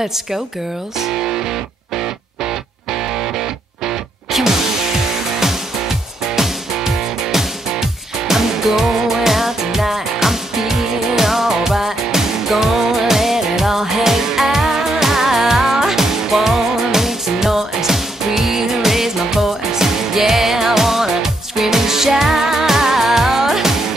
Let's go, girls.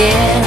again.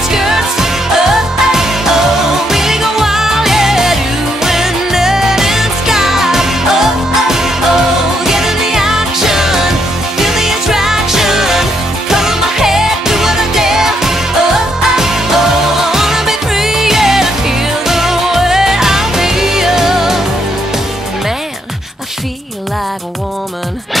like a woman.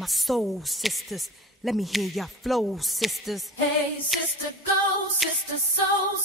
my soul, sisters. Let me hear your flow, sisters. Hey, sister, go, sister, soul,